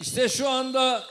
İşte şu anda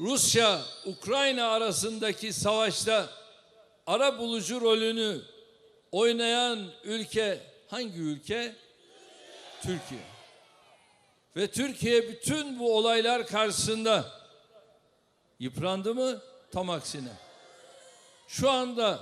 Rusya Ukrayna arasındaki savaşta ara bulucu rolünü oynayan ülke hangi ülke? Türkiye. Ve Türkiye bütün bu olaylar karşısında yıprandı mı? Tam aksine. Şu anda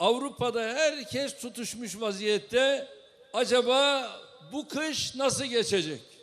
Avrupa'da herkes tutuşmuş vaziyette. Acaba bu kış nasıl geçecek?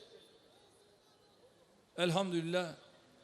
Elhamdülillah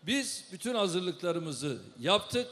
biz bütün hazırlıklarımızı yaptık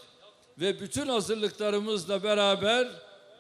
ve bütün hazırlıklarımızla beraber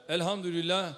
elhamdülillah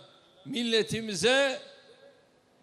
milletimize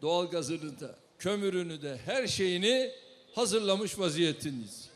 doğalgazını da kömürünü de her şeyini hazırlamış vaziyetteyiz.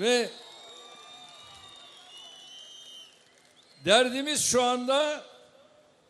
Ve derdimiz şu anda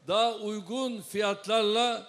daha uygun fiyatlarla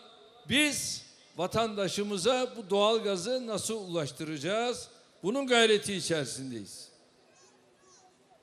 biz vatandaşımıza bu doğalgazı nasıl ulaştıracağız? Bunun gayreti içerisindeyiz.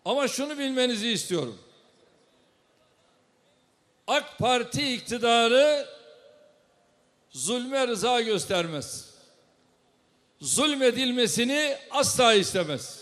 Ama şunu bilmenizi istiyorum. AK Parti iktidarı zulme rıza göstermez. Zulmedilmesini asla istemez.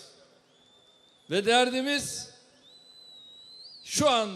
Ve derdimiz şu an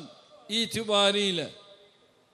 itibariyle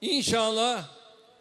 inşallah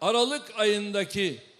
Aralık ayındaki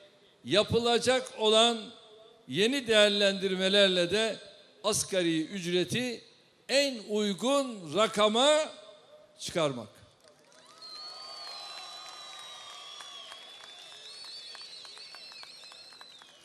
yapılacak olan yeni değerlendirmelerle de asgari ücreti en uygun rakama çıkarmak.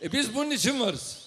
E biz bunun için varız.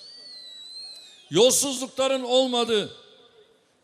Yolsuzlukların olmadığı,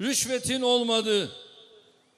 rüşvetin olmadığı,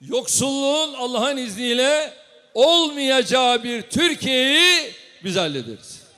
yoksulluğun Allah'ın izniyle olmayacağı bir Türkiye'yi biz hallederiz.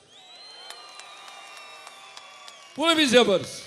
Bunu biz yaparız.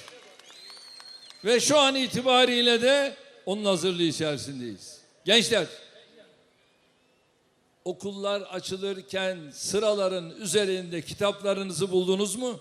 Ve şu an itibariyle de onun hazırlığı içerisindeyiz. Gençler, okullar açılırken sıraların üzerinde kitaplarınızı buldunuz mu?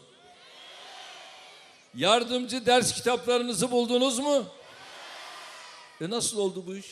Yardımcı ders kitaplarınızı buldunuz mu? E nasıl oldu bu iş?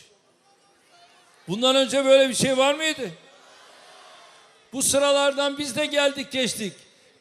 Bundan önce böyle bir şey var mıydı? Bu sıralardan biz de geldik geçtik.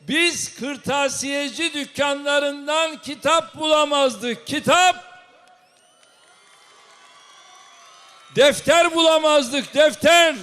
Biz kırtasiyeci dükkanlarından kitap bulamazdık. Kitap Defter bulamazdık, defter.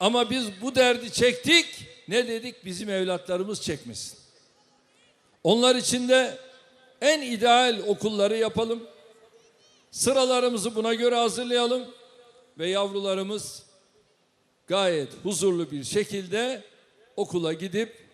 Ama biz bu derdi çektik. Ne dedik? Bizim evlatlarımız çekmesin. Onlar için de en ideal okulları yapalım. Sıralarımızı buna göre hazırlayalım ve yavrularımız gayet huzurlu bir şekilde okula gidip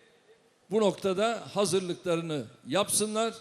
bu noktada hazırlıklarını yapsınlar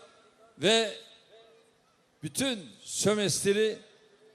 ve bütün sömestri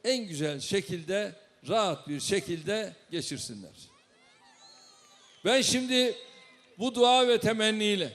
en güzel şekilde rahat bir şekilde geçirsinler. Ben şimdi bu dua ve temenniyle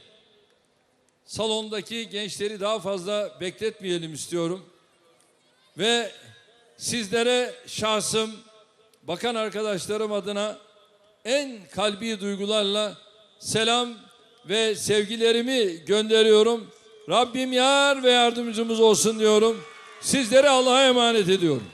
salondaki gençleri daha fazla bekletmeyelim istiyorum. Ve sizlere şahsım, bakan arkadaşlarım adına en kalbi duygularla selam ve sevgilerimi gönderiyorum. Rabbim yar ve yardımcımız olsun diyorum. Sizleri Allah'a emanet ediyorum.